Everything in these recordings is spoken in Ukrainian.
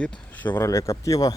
Від Chevrolet Captiva.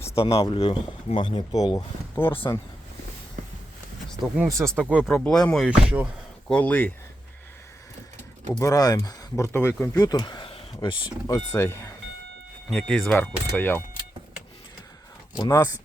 Встановлюю магнітолу Торсен. Столкнувся з такою проблемою, що коли обираємо бортовий комп'ютер, ось оцей, який зверху стояв, у нас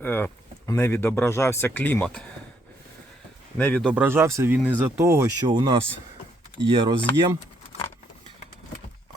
е, не відображався клімат. Не відображався він із-за того, що у нас є роз'єм.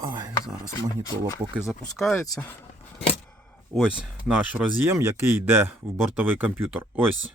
Ой, зараз магнітола поки запускається. Ось наш роз'єм, який йде в бортовий комп'ютер. Ось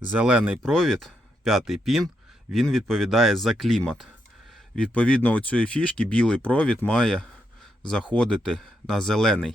зелений провід, п'ятий пін, він відповідає за клімат. Відповідно, у цієї фішки білий провід має заходити на зелений.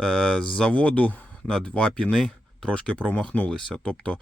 Е, З заводу на два піни трошки промахнулися. Тобто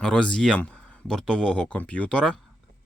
роз'єм бортового комп'ютера,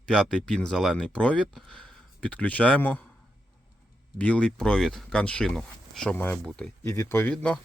п'ятий пін зелений провід, підключаємо білий провід, каншину, що має бути. І відповідно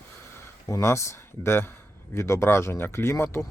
у нас йде відображення клімату.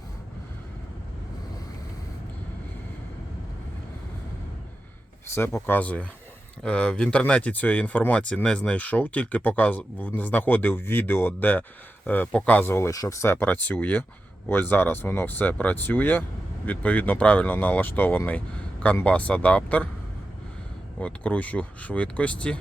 Все показує. Е, В інтернеті цієї інформації не знайшов, тільки показ... знаходив відео, де е, показували, що все працює. Ось зараз воно все працює. Відповідно, правильно налаштований CAN-BUS адаптер. От кручу швидкості,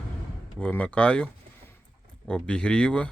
вимикаю, обігріви.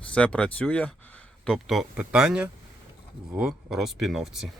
Все працює. Тобто питання в розпіновці.